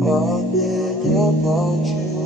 I think about you.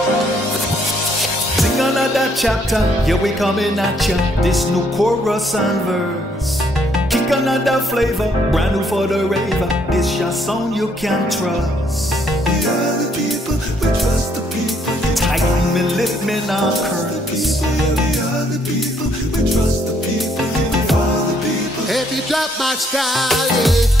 and verse. Kick another flavor, brand new for the raver. This your sound you can trust. We are the people, we trust the people. Yeah. Tighten me, lift me now, curse. Yeah, we are the people, we trust the people. Yeah, we are the people. If you drop my style, yeah.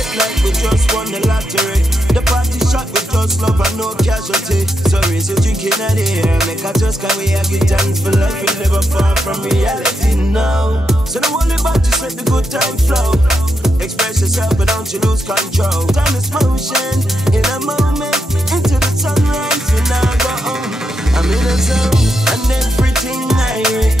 a zone, and everything I read.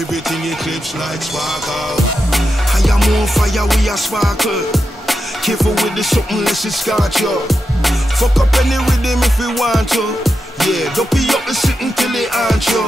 Everything eclipse like spark out. I am on fire, we are sparkle. Careful with the something less it scotch up. Fuck up any rhythm if we want to. Yeah, don't be up to sitting till it ain't you.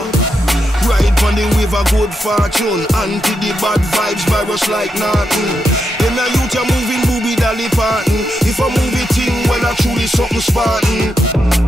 Ride on the wave of good fortune. Anti the bad vibes virus like nothing. Them a youth a moving booby dolly parting. If I move it thing, well I truly something Spartan.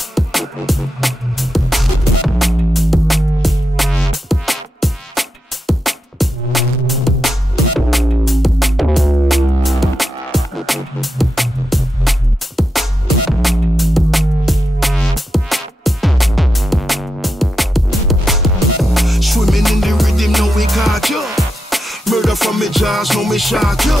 Shock you.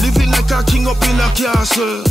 Living like a king up in a castle.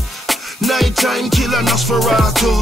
Nighttime killer Nosferatu.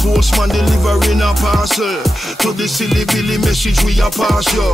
Postman delivering a parcel. To the silly billy message we a pass you.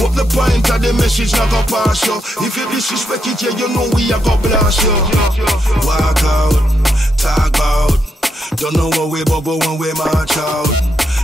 What the point of the message not go pass you. If you disrespect it, yeah, you know we a go blast you. Walk out, talk out. Don't know what we bubble when we march out.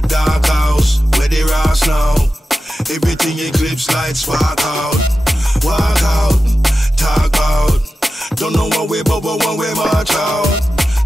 Dark house, where the ras now. Everything eclipse light spark out. Walk out, talk out. Don't know what we bubble when we march out.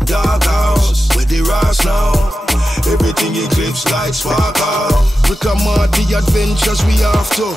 Dark house, where the ras now. Everything eclipse light spark out. We come out the adventures we after.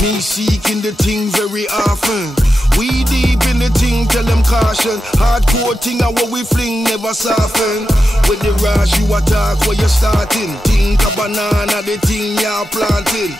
Me seeking the thing very often. We deep in the thing, tell them caution. Hardcore thing and what we fling never soften. With the rush you attack where you're starting. Think a banana, the thing you're planting.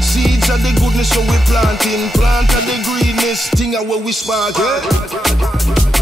Seeds of the goodness so we planting. Plant of the greenness, thing where we spark. Yeah?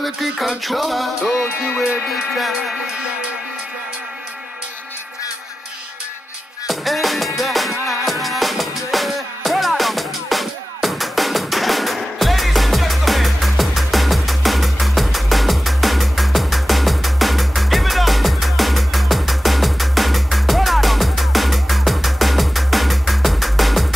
Quality controller. Don't you ever try.